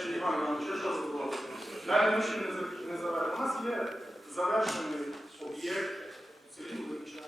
речі, Іван Іванович, що було? Далі ми ще не завершили. У нас є завершений об'єкт Селінковича,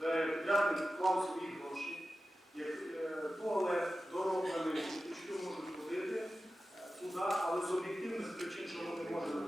де підрядник вклав свої гроші, як е, поле дороблене, що можуть ходити е, туди, але з об'єктивних причин, що ми не можемо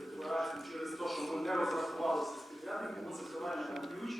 декларацію через те, що ми не розрахувалися з підрядником, ми закриваємо на ключ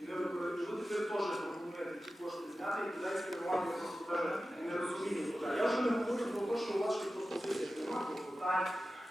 і не вибирають. Люди теж пропонують ті кошти зняти і кудись керувати просто навіть не розуміють. Я вже не говорю про що у ваших пропозиціях немає питань,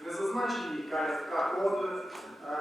не зазначені КСК коди, е,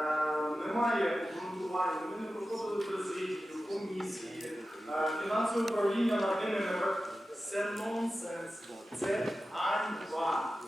немає обґрунтування, ми не проходили президію, комісії, е, фінансове управління над ними не Це нонсенс, це ганьба.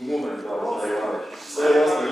Момент. Це власне.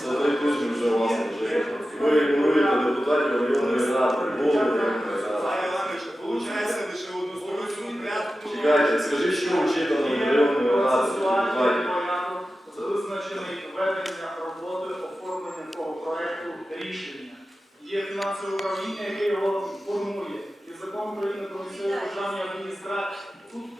Це тиждень вже власне життя. Ви ігноруєте депутатів районної ради, голову районної ради. Олег Іванович, виходить лише в односторонньому порядку. Чекайте, скажіть, що Є процесуальний депутатів? порядок, визначений ведення роботи оформлення того проекту рішення. Є фінансове управління, яке його формує. І закон України про місцеве державні адміністрації. Тут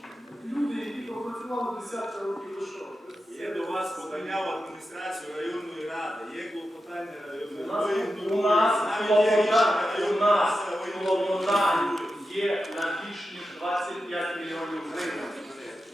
люди, які пропрацювали десятки років, ви що? Є до вас подання в адміністрацію районної ради, є клопотання районної ради. У нас є клопотання, є на більш 25 мільйонів гривень.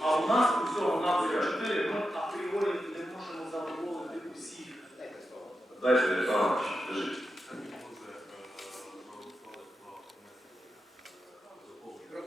А у нас усього на 4, ми апріорі не можемо задоволити усіх. Дайте, Іванович, скажіть.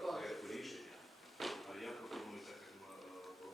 проекту рішення. А Я пропоную так, як ми е,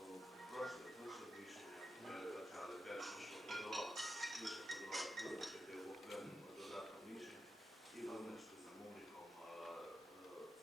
прошле прошле рішення ми почали перше, що подавав, лише подавав визначити в окремому додатком рішень і визначити замовником е,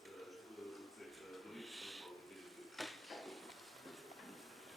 е, е, цих е, доріг службових доріг.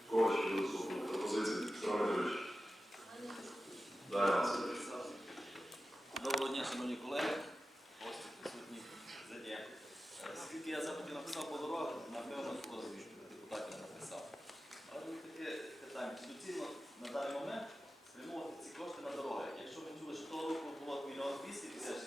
Кого ще будуть слухати? Пропозиції, Петро Анатолійович. Дай вам сказати. Доброго дня, шановні колеги, гості присутні задія. Скільки я запитів написав по дорогах, напевно, хто з депутатів написав. Але тут таке питання. Чи доцільно на даний момент спрямовувати ці кошти на дороги? Якщо ми чули, що того року було мільйон 200 тисяч,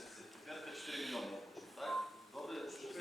тепер 4 мільйони я почув, так? Добре?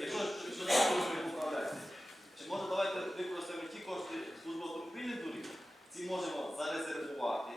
Якщо якщо не ми поправляється. Чи може давайте використаємо ті кошти служби автомобільних доріг, ці можемо зарезервувати,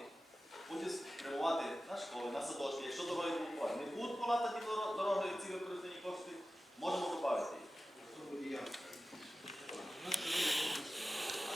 потім спрямувати на школи, на садочки, якщо дороги будуть платні. Не будуть платити ті доро- дороги, ці використані кошти, можемо добавити їх.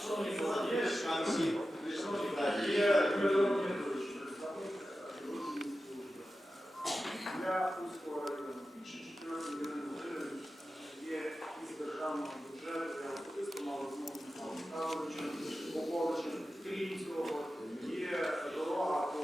Шановні колеги, є шанси. Шановні колеги, є Дмитро Дмитрович, представник е, дорожньої служби. Для Кузького району більше 4 мільйонів гривень е, є із державного бюджету. Я особисто мав змогу з Павлом Михайловичем, Поповичем. Крім цього, є дорога по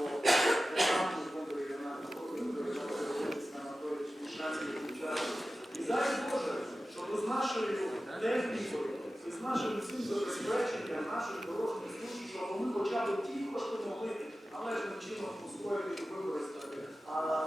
Державному фонду регіонального розвитку, яка переводиться на Анатолій Шанський учасник. І дай Боже, щоб з нашою технікою і з нашим всім забезпеченням наших дорожніх служб, щоб вони хоча б ті кошти могли належним чином устроїти і використати. А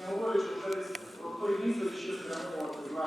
не говорячи вже десь про той місяць ще спрямовувати з.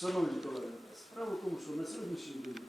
Шановні колеги, справа в тому, що на сьогоднішній день,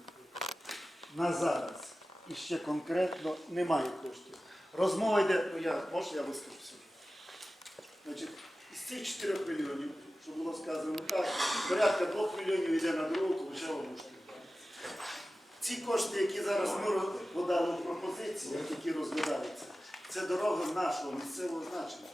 на зараз, і ще конкретно немає коштів. Розмова йде, ну я, може я вискажуся. Значить, із цих 4 мільйонів, що було сказано так, порядка 2 мільйонів йде на дорогу Ковичева Мушки. Ці кошти, які зараз ми подали в пропозиції, які розглядаються, це дороги нашого місцевого значення.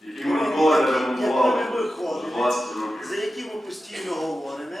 Які ми ніколи не ремонтували за виходимо, 20 років. за які ми постійно говоримо.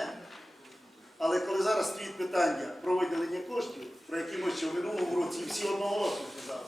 Але коли зараз стоїть питання про виділення коштів, про які ми ще в минулому році всі одноголосно казали,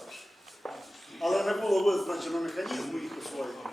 але не було визначено механізму їх освоєння,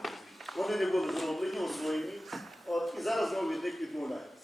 вони не були зроблені, освоєні, от, і зараз знову від них відмовляємося.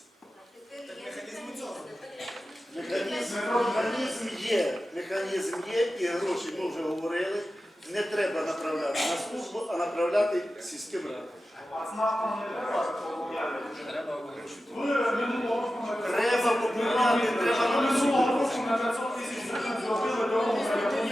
Механізм, механізм є, механізм є, і гроші ми вже говорили. Не треба направляти на службу, а направляти сільським радам. Треба ми Треба на минулого року на 500 тисяч гривень зробили дорогу зробили?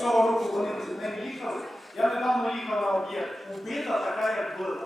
Цього року вони не їхали. Я недавно їхав на об'єкт. Убита така, як була.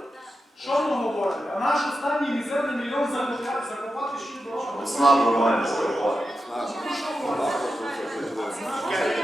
Що ми говоримо? А наш останній мізерний мільйон закупати, закупати ще. Ну, що ви говорите?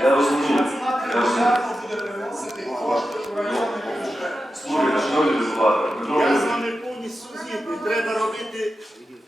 Я розумію. Я розумію. буде приносити кошти у районний бюджет. Слухайте, шановні депутати, Дмитро Я з вами повністю згідний. Треба робити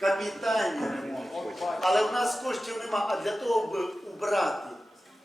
капітальний ремонт. Але в нас коштів нема. А для того, аби убрати,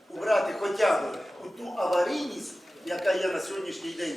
убрати хоча б ту аварійність, яка є на сьогоднішній день.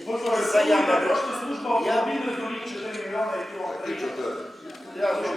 Заява. служба автомобільних доріг 4 мільйони, які Я вже.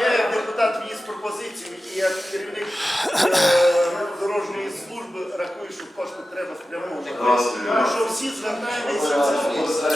Я депутат вніс пропозицію, і я керівник е, дорожньої служби рахую, що кошти треба спрямовувати. Тому що всі звертаються звертаємося.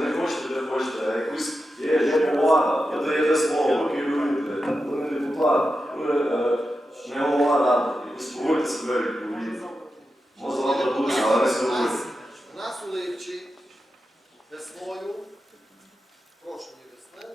Не хочете, не хочете, а якусь є повага, я дає слово, керуєте, ви депутат, ви е, не Поводьте себе відповідно. Може, завтра буде, але не сьогодні. У нас у Ливчі весною, прошу не весни,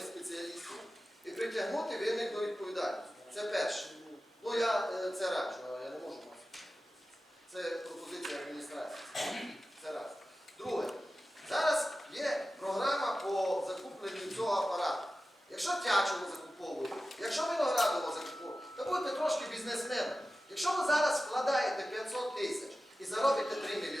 Якщо ви зараз вкладаєте 500 тисяч і заробите 3 мільйони,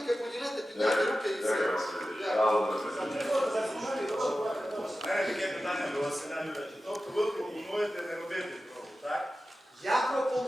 тільки поділити, підняти руки і все. мене. Тобто ви пропонуєте не робити так? Я пропоную.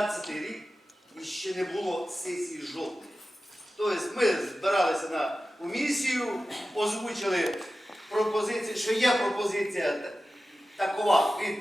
15 рік і ще не було сесії жодної. Тобто ми збиралися на комісію, озвучили пропозиції, що є пропозиція такова від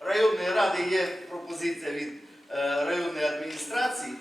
районної ради, є пропозиція від е, районної адміністрації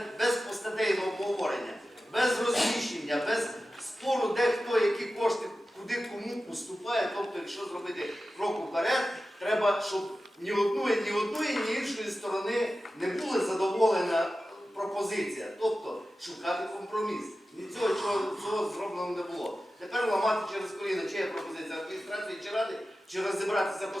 без постатейного обговорення, без розміщення, без спору, де хто які кошти куди кому поступає. Тобто, якщо зробити крок уперед, треба, щоб ні одної, ні одної, ні іншої сторони не була задоволена пропозиція. Тобто шукати компроміс. Ні цього чого, цього зроблено не було. Тепер ламати через коліно, чия пропозиція адміністрації чи ради, чи розібратися по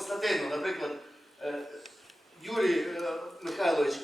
статейно. Наприклад, е, Юрій е, Михайлович,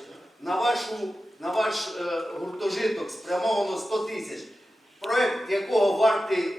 на вашу, на ваш е, гуртожиток спрямовано 100 тисяч, проєкт якого вартий,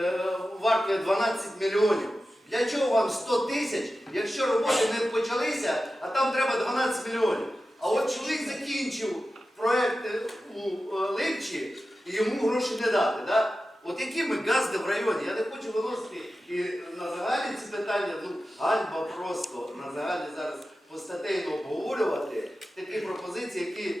вартує 12 мільйонів. Для чого вам 100 тисяч, якщо роботи не почалися, а там треба 12 мільйонів. А от чоловік закінчив проєкт е, у е, Липчі і йому гроші не дати. Да? От які ми газди в районі? Я не хочу виносити і на загалі ці питання, ну гальба просто на загалі зараз постатейно обговорювати такі пропозиції, які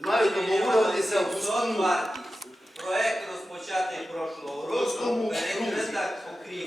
мають обговорюватися в вартість. Проект розпочатий прошлого року.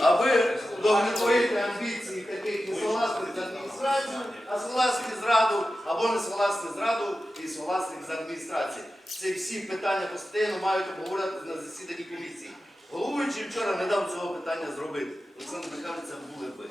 А ви удовлетворите амбіції таких несогласних з адміністрацією, а согласних з раду, або не согласних з раду і согласних з адміністрацією. Це всі питання постійно мають обговорювати на засіданні комісії. Головуючий вчора не дав цього питання зробити. Олександр Михайлович, це були ви.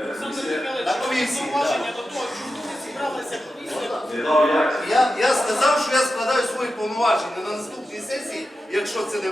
Е, На комісії. Я, я сказав, що я складаю свої повноваження на наступній сесії. Якщо це не,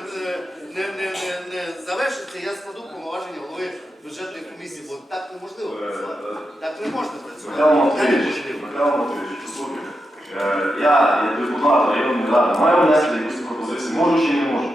не, не, не, не завершиться, я складу повноваження голови бюджетної комісії, бо так неможливо працювати. Так не можна працювати. Михайло Матвійович, послухайте. Е, Я, як депутат районної ради, маю внести якусь пропозицію. Можу чи не можу?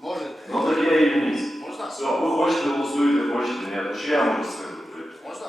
Можете? Ну так я її вніс. Можна? Все, ви хочете голосуєте, хочете, ні. Що я можу з цим зробити? Можна?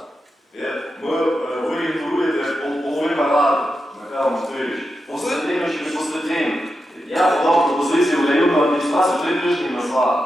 Е, Ми, е, ви ігноруєте пол- половина ради, Михайло Матвійович. Постатейно чи не постатейно. Я подав пропозицію в районну адміністрацію три тижні назад.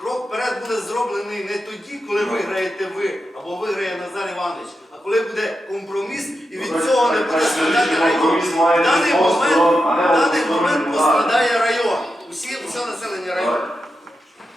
Крок вперед буде зроблений не тоді, коли виграєте ви або виграє Назар Іванович, а коли буде компроміс і від Ну, цього не так, буде так, страдати скажіть, район. компроміс має В даний бути момент, двосторонній, а не в даний односторонній момент влади. пострадає район. Усі, усе населення району. Так,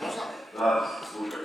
Можна? так, слухай.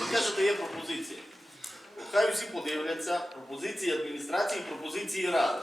Ви кажете, є пропозиція. Подивляться пропозиції адміністрації, пропозиції ради.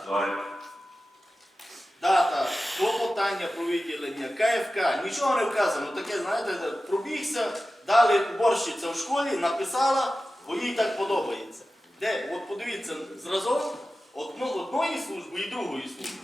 Дата, клопотання про виділення, КФК, нічого не вказано. Таке, знаєте, пробігся, дали уборщиця в школі, написала, бо їй так подобається. Де? От подивіться, зразок одно, одної служби і другої служби.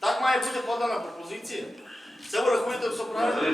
Так має бути подана пропозиція. Це ви рахуєте все правильно?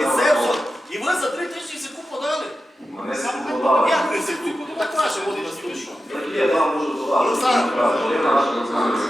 І це все. І ви за три тижні секу подали. Мене секунду подали. Не? Так там можу подати.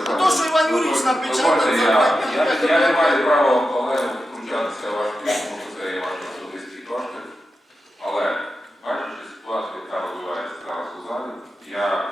Я То, що Іван Юрійович за я, я, я не маю права Олегу втручатися в ваш бізнес, тому що це є ваші особисті кошти. Але бачачи ситуацію, яка розвивається зараз у залі, я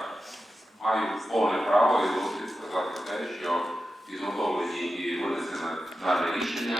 маю повне право і досить сказати те, що підготовлені і винесене дане рішення,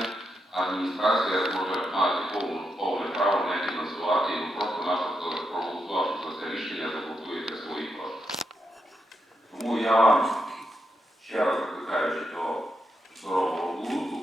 адміністрація може мати повне, повне право не фінансувати і просто-напросто проголосувавши за це рішення, заблокуєте свої кошти. Тому я вам ще раз закликаючи до здорового глузду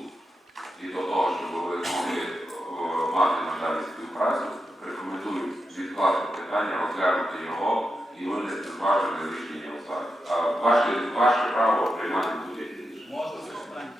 і до того, щоб ви могли е, мати надалі співпрацю, рекомендую відкласти питання, розглянути його і винести зважене рішення у залі. А ваше, ваше право приймати будь-які рішення. Можна запитання?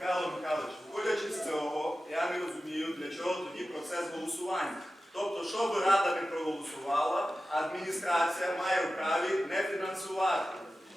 Михайло Михайлович, виходячи з цього, я не розумію, для чого тоді процес голосування. Тобто, що би рада не проголосувала, адміністрація має в праві не фінансувати.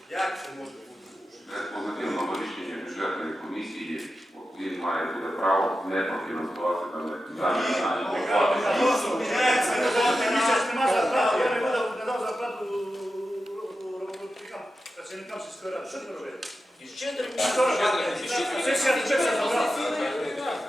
Як це може бути? Позитивного рішення бюджетної комісії він має буде право не профінансувати дане питання. Працівникам сільської ради. Що ти Сесія.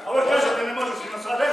А ви кажете, не можу фінансувати.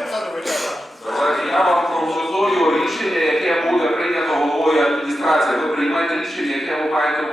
Я вам прогнозую рішення, яке буде прийнято головою адміністрації. Ви приймаєте рішення, яке ви маєте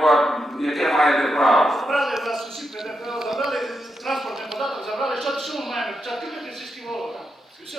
яке маєте право. Забрали в нас усі ПДФО, забрали транспортний податок, забрали. Що, що ми маємо? Вийти сільські. І все.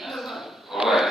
Я не знаю. Колеги,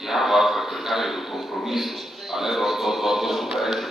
я вас закликаю до компромісу, а не до, до, до, до суперечок.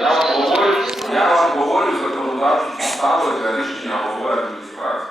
Я вам говорю, я вам говорю законодавчі підстави для рішення голови адміністрації.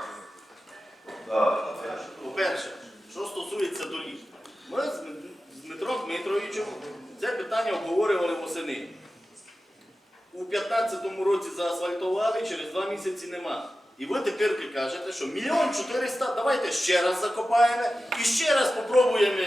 Так. По-перше, що стосується доріг. Ми з з Дмитром Дмитровичем це питання обговорювали восени. У 15-му році заасфальтували, через два місяці нема. І ви тепер кажете, що мільйон чотириста, давайте ще раз закопаємо і ще раз попробуємо,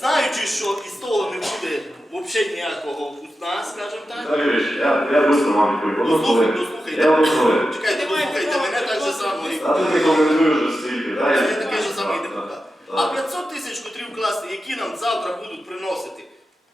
знаючи, що із того не буде взагалі ніякого вкусна, скажімо так. Я, я быстро вам відповім. Дослухайте, дослухайте. Я. Чекайте, дослухайте мене так же само. А ти не коментуєш вже стільки, Я так? такий же самий депутат. А 500 тисяч, котрі вкласти, які нам завтра будуть приносити,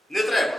не треба.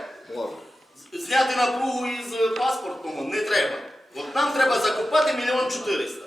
З- Зняти напругу із е, паспортного не треба. От нам треба закопати мільйон чотириста.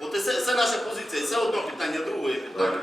От це, це наша позиція. Це одне питання, друге питання.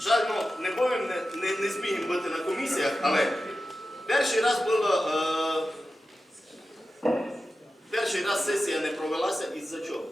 Жаль, ну, не будемо, не, не, не зміємо бути на комісіях, але перший раз було. Е, перший раз сесія не провелася із-за чого?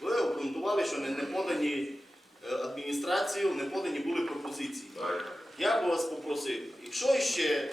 Ви обґрунтували, що не, не подані е, адміністрацію, не подані були пропозиції. Я би вас попросив, якщо ще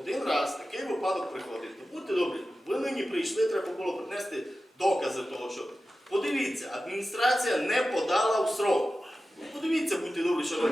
один раз такий випадок приходить, то будьте добрі, ви нині прийшли, треба було принести докази того, що подивіться, адміністрація не подала в срок. Ну, Подивіться, будьте добрі, що срок.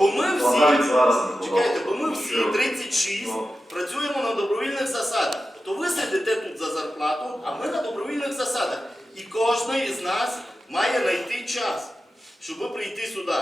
Бо ми всі-. Чекайте, бо ми всі 36 Ну. працюємо на добровільних засадах. То ви сидите тут за зарплату, а ми на добровільних засадах. І кожен із нас має знайти час, щоб прийти сюди.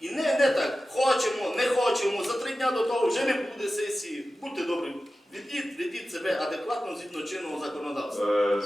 І не, не так, хочемо, не хочемо, за три дня до того вже не буде сесії. Будьте добрі, ведіть, ведіть себе адекватно згідно чинного законодавства. Е, е,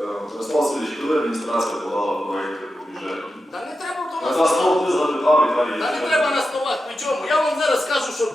е, Мирослав Васильович, коли адміністрація подала проєкт по бюджету? Та не треба тому. два стол ти запитав і далі. Та не треба на словах, при чому? Я вам зараз скажу, що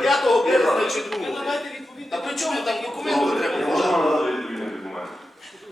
5 березня чи 2. Та при чому там документи треба? Вам надати відповідний документ?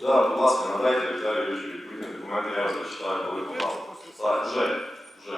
Так, будь ласка, надайте Віталію Юрійовичу відповідний документ, я його зачитаю, коли попав. Так, вже, вже.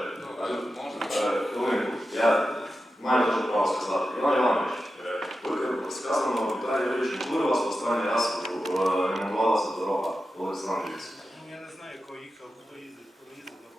Е, Хвилинку, я маю дуже право сказати. Іван Іванович, е, ви сказано Віталію Юрійовичу, коли у вас в останній раз е, ремонтувалася дорога в Олександрівці? Ну, я не знаю, кого їхав, хто їздить, коли їздить, але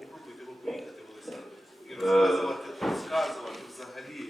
попробуйте ви поїхати в Олександрівську. І Е. розказувати, розказувати взагалі,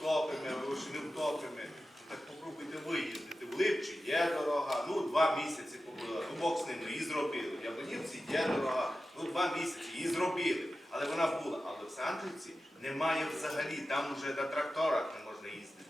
що утопимо, або не утопимо. Так попробуйте виїздити. В Липчі є дорога, ну два місяці побула, ну бог з ними, її зробили. В Яблонівці є дорога, ну два місяці, її зробили. Але вона була. А в Олександрівці немає взагалі, там вже на тракторах не можна їздити.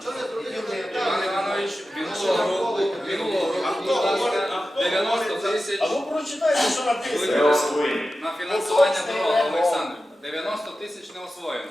Що? Іван Іванович, минулого року, минулого А року, будь ласка, 90 тисяч А ви прочитайте, що написано. На фінансування дороги. Олександрівна. 90 тисяч не освоєно.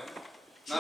На?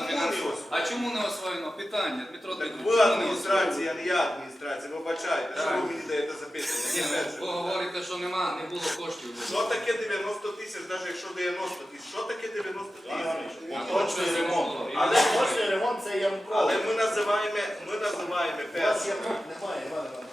А чому не освоєно? Питання, Дмитро Так Дмитрович, ви чому не освоєно? адміністрація, а не я адміністрація. Вибачайте, що ви мені даєте запитання? Ні, Це ну, ви говорите, що нема, не було коштів. Що таке 90 тисяч, навіть якщо 90 тисяч? Що таке 90 тисяч? Точний ремонт. Але точний ремонт це Янко. Але ми називаємо, ми називаємо У вас перше. є немає, Іван Іванович.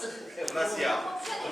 У нас я.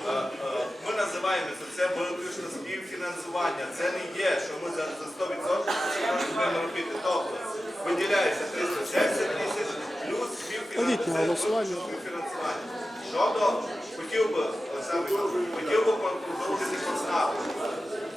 Е, е, Ми називаємо це, виключно співфінансування. Це не є, що ми за, за 100% маємо робити. Тобто виділяється 370 тисяч плюс співфінансування. співфінансування. Щодо, хотів би, Олександр хотів би продовжити по СНАПу.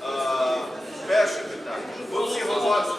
Е, Перше питання. Ви всі говорите,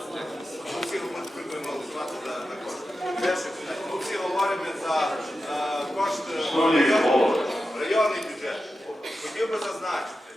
ми всі ми голосувати за за кошти. Перше питання. Ми всі говоримо за е, кошти Шановні голови. Районний бюджет. Хотів би зазначити,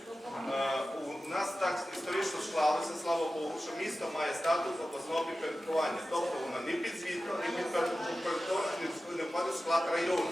е, у нас так історично склалося, слава Богу, що місто має статус обласного підпорядкування. Тобто воно не підзвітно, не підпорядковане, не входить склад району.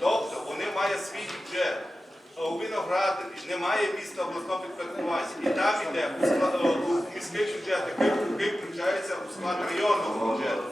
Тобто вони мають свій бюджет. У Виноградові немає міста обласного підпорядкування. І там іде у склад- е, у міський бюджет, який включається у склад районного бюджету.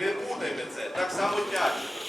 Не будемо це. Так само дядько.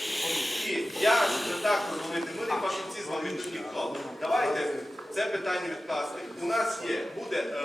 І я не так розуміти, ми не фахівці з вами тут ніхто. Давайте це питання відкласти. У нас є, буде е,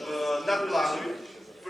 е, надпланові.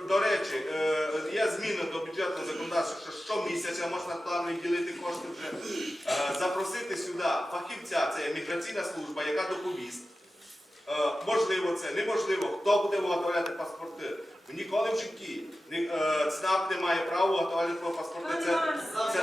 До речі, е, є зміни до бюджетного законодавства, що щомісяця можна планові ділити кошти вже. Е, запросити сюди фахівця, це є міграційна служба, яка доповість. Е, можливо це, неможливо, хто буде виготовляти паспорти. Ніколи в житті ні- е, ЦНАП не має права виготовляти паспорти. Це, це,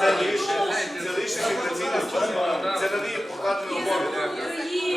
Це це лише, знаєте, це лише міграційна служба. Це на неї покладений обов'язок.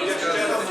Я ще раз,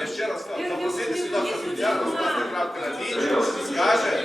я ще раз кажу, запросити сюди фахівця, розкласти крапки на дві, скаже,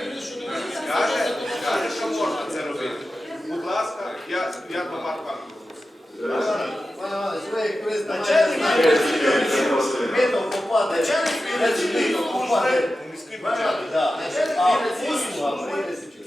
скаже, скаже, що можна це робити. Будь ласка, я, я до Як турист Начальник Митов попаде. Начальник митов попаде. Міський Іван бюджет. Іванович, да. А А послуга, послуга,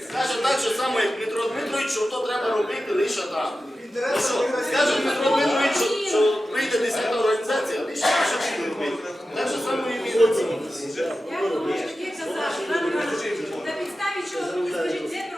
Скаже так же само, як Дмитро Дмитрович, що то треба робити лише там. Ну що, Скаже Дмитро Дмитрович, що, що прийде десята організація, лише що буде робити. Так же само і міграційна. Я думаю, що таке казати, Іван Іванович, на підставі чого мені скажіть, де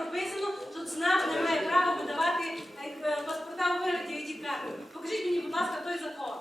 що ЦНАП не має права видавати е, паспорта у вигляді карти. Покажіть мені, будь ласка, той закон.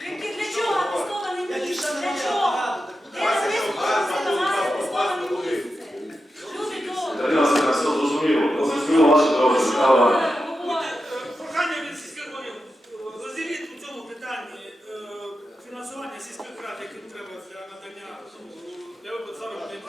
Які для чого атестований місце? Для чого? Де написано, що атестований місце? Люди. Дарина зрозуміло. Зрозуміло дороги.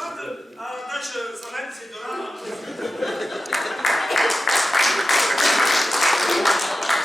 Плати, а далі звернутися до рана.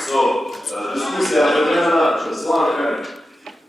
So, дискусія ведена, Сван Херн.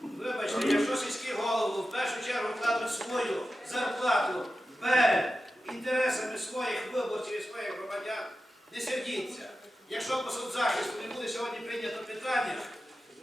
Вибачте, якщо сільські голови в першу чергу кладуть свою зарплату перед інтересами своїх виборців і своїх громадян, не сердіться. Якщо по соцзахисту не буде сьогодні прийнято питання,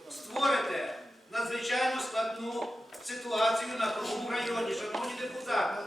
створите надзвичайно складну ситуацію на кругу районі, шановні депутати.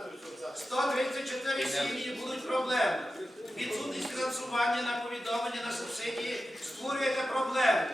134 сім'ї будуть проблеми. Відсутність фінансування на повідомлення на субсидії створюєте проблеми.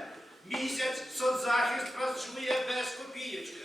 Місяць соцзахист працює без копійочки.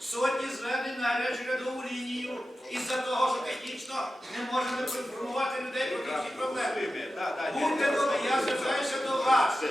Сотні звернень на рядову лінію із-за того, що технічно не можемо проінформувати людей про ті проблеми. Будьте добрі, я звертаюся до вас.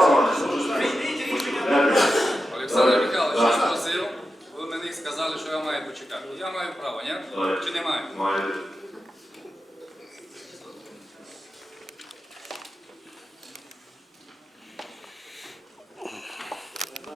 Обранців. Прийміть рішення. Олександр Михайлович, я спросив, ви мені сказали, що я маю почекати. Я маю право, ні? Чи не маю? Маєте.